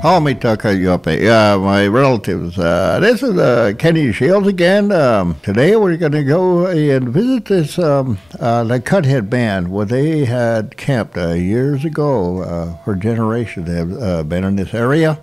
Haumituka Yope. Yeah, my relatives. Uh, this is uh, Kenny Shields again. Um, today we're going to go and visit this um, uh, the Cuthead Band, where they had camped uh, years ago uh, for generations. They have uh, been in this area.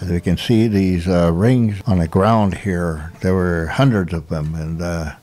As we can see, these rings on the ground here. There were hundreds of them, and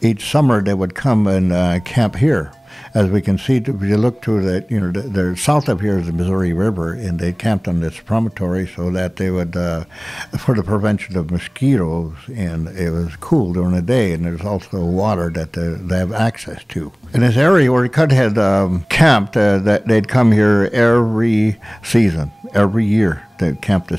each summer they would come and camp here as we can see, if you look to the, you know, the, the, south of here is the Missouri River, and they camped on this promontory so that they would, uh, for the prevention of mosquitoes, and it was cool during the day, and there's also water that they, they have access to. In this area where Cuthead um, camped, uh, that they'd come here every season, every year. they camped the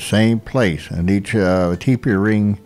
same place, and each uh, teepee ring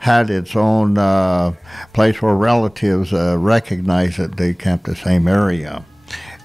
had its own uh, place where relatives uh, recognized that they camped the same area.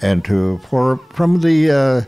And to for from the uh,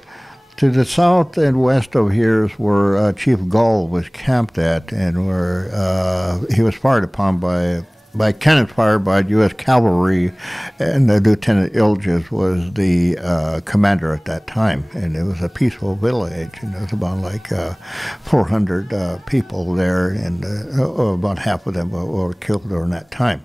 to the south and west of here is where uh, Chief Gall was camped at, and where uh, he was fired upon by by cannon fire by U.S. cavalry, and Lieutenant Ilges was the uh, commander at that time. And it was a peaceful village, and there was about like uh, 400 uh, people there, and uh, about half of them were, were, killed during that time.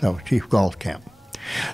That was Chief Gall's camp.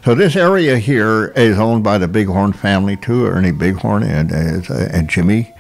So this area here is owned by the Bighorn family too, Ernie Bighorn and, uh, and Jimmy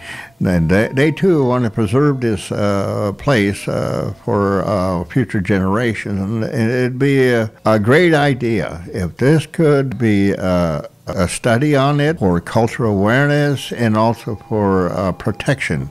and they, they too want to preserve this uh, place uh, for uh, future generations. And it'd be a, a, great idea if this could be uh, a study on it for cultural awareness and also for uh, protection.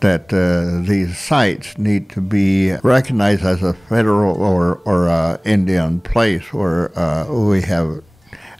That uh, these sites need to be recognized as a federal or, or Indian place where we have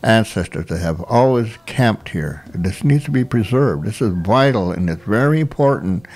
ancestors that have always camped here. This needs to be preserved. This is vital and it's very important,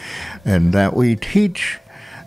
and that we teach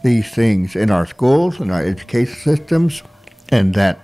these things in our schools and our education systems, and that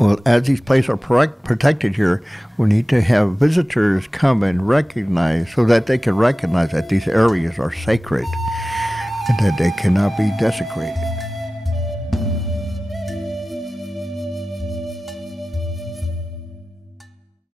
well, as these places are protected here, we need to have visitors come and recognize so that they can recognize that these areas are sacred and that they cannot be desecrated.